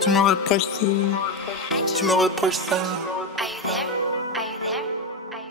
Tu me reproches ça, tu me reproches ça.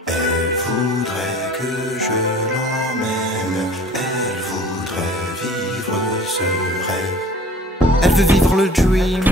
Elle voudrait que je l'emmène, elle voudrait vivre ce rêve. Elle veut vivre le dream,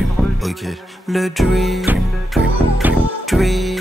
Ok. le dream, dream.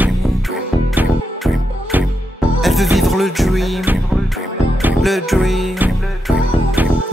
Elle veut vivre le dream, le dream,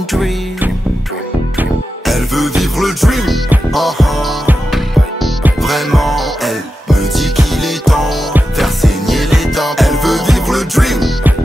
dream. Elle veut vivre le dream.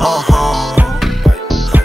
Ah ah.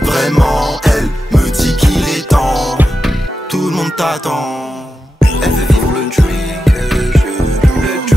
Vraiment, elle me dit qu'il est temps. Tout le monde t'attend. Elle veut vivre le dream, le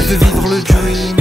Elle veut vivre le dream,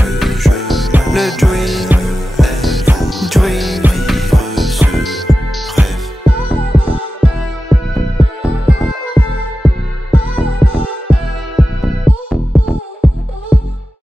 le dream.